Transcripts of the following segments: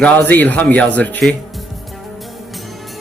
Razi İlham yazır ki,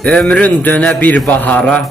Ömrün döne bir bahara,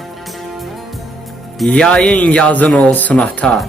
Yayın yazın olsun ata.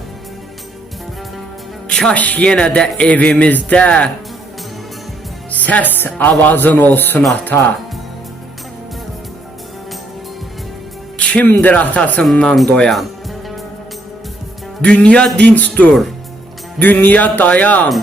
Kaş yenə də evimizdə Səs avazın olsun ata. Kimdir atasından doyan? Dünya dinç dur. Dünya dayan.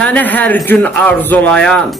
Səni hər gün arzulayan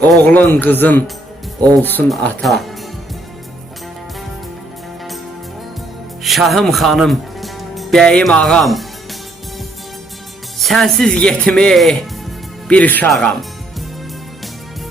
Oğlun qızın olsun ata. Şahım xanım, bəyim ağam. Sənsiz yetimi bir uşağam.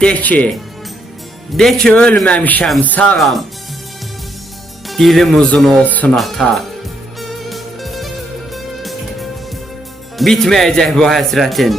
De ki, de ki ölməmişəm, sağam. Dilim uzun olsun ata. Bitməyəcək bu həsrətin.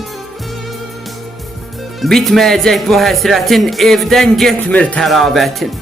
Bitməyəcək bu həsrətin, evdən getmir tərabətin.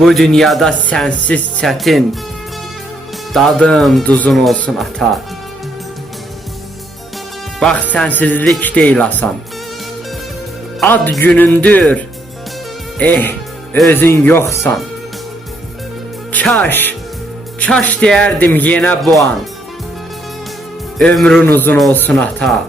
Bu dünyada sənsiz çətin. Dadım duzun olsun ata. Bax sənsizlik deyil asan. Ad günündür. Eh, özün yoxsan. Kaş, kaş deyərdim yenə bu an. Ömrün uzun olsun ata.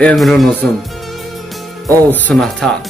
Ömrün uzun olsun ata.